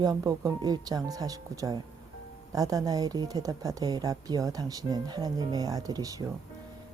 요한복음 1장 49절. 나다나엘이 대답하되 라비어 당신은 하나님의 아들이시오.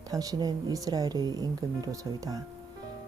당신은 이스라엘의 임금이로소이다.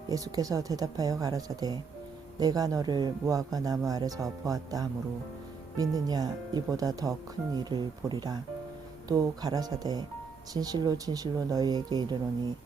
예수께서 대답하여 가라사대 내가 너를 무화과 나무 아래서 보았다 하므로 믿느냐? 이보다 더 큰 일을 보리라. 또 가라사대 진실로 진실로 너희에게 이르노니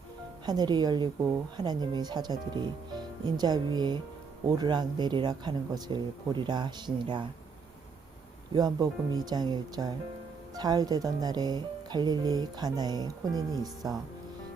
하늘이 열리고 하나님의 사자들이 인자 위에 오르락 내리락 하는 것을 보리라 하시니라. 요한복음 2장 1절 사흘 되던 날에 갈릴리 가나에 혼인이 있어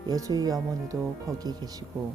예수의 어머니도 거기 계시고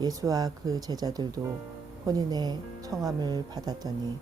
예수와 그 제자들도 혼인의 청함을 받았더니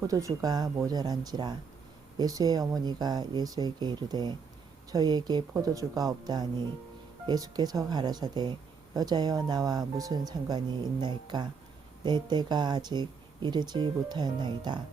포도주가 모자란지라 예수의 어머니가 예수에게 이르되 저희에게 포도주가 없다 하니 예수께서 가라사대 여자여 나와 무슨 상관이 있나이까 내 때가 아직 이르지 못하였나이다.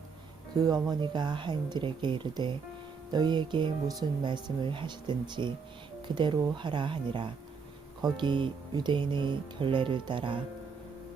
그 어머니가 하인들에게 이르되 너희에게 무슨 말씀을 하시든지 그대로 하라 하니라. 거기 유대인의 결례를 따라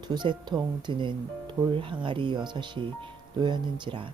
두세 통 드는 돌 항아리 여섯이 놓였는지라.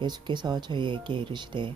예수께서 저희에게 이르시되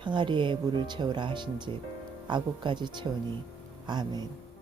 항아리에 물을 채우라 하신즉 아구까지 채우니 아멘.